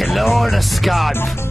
Kaleidoscope.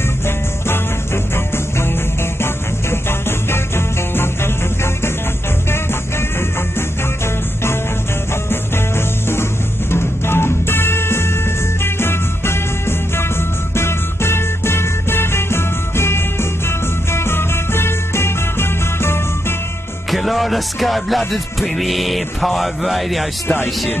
Kaleidoscope, London's premier pirate radio station.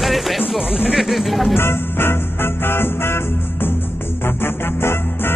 Let it rip, go on.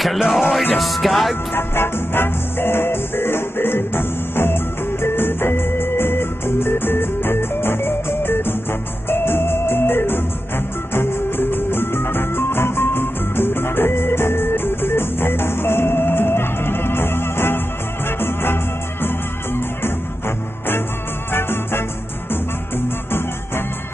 Kaleidoscope.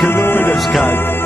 Kaleidoscope.